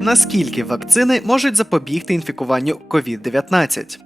Наскільки вакцини можуть запобігти інфікуванню COVID-19?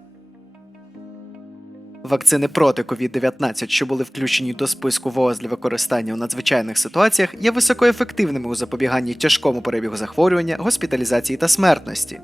Вакцини проти COVID-19, що були включені до списку ВООЗ для використання у надзвичайних ситуаціях, є високоефективними у запобіганні тяжкому перебігу захворювання, госпіталізації та смертності.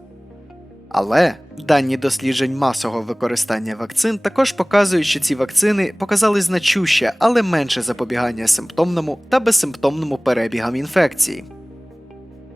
Але дані досліджень масового використання вакцин також показують, що ці вакцини показали значуще, але менше запобігання симптомному та безсимптомному перебігам інфекції.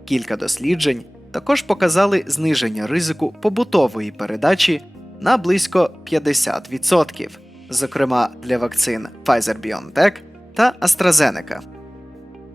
Кілька досліджень також показали зниження ризику побутової передачі на близько 50%, зокрема для вакцин Pfizer-BioNTech та AstraZeneca.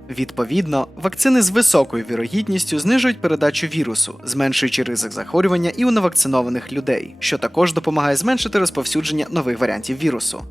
Відповідно, вакцини з високою вірогідністю знижують передачу вірусу, зменшуючи ризик захворювання і у невакцинованих людей, що також допомагає зменшити розповсюдження нових варіантів вірусу.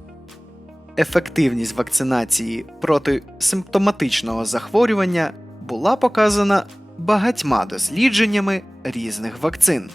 Ефективність вакцинації проти симптоматичного захворювання була показана багатьма дослідженнями різних вакцин.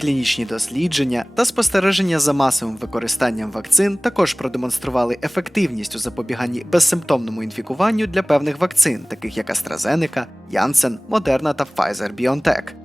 Клінічні дослідження та спостереження за масовим використанням вакцин також продемонстрували ефективність у запобіганні безсимптомному інфікуванню для певних вакцин, таких як AstraZeneca, Janssen, Moderna та Pfizer-BioNTech.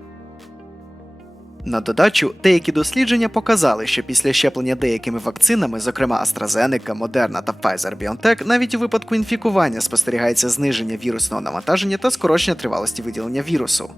На додачу, деякі дослідження показали, що після щеплення деякими вакцинами, зокрема AstraZeneca, Moderna та Pfizer-BioNTech, навіть у випадку інфікування спостерігається зниження вірусного навантаження та скорочення тривалості виділення вірусу.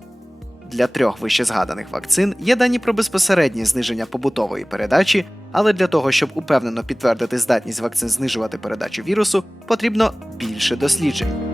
Для трьох вищезгаданих вакцин є дані про безпосереднє зниження побутової передачі, але для того, щоб упевнено підтвердити здатність вакцин знижувати передачу вірусу, потрібно більше досліджень.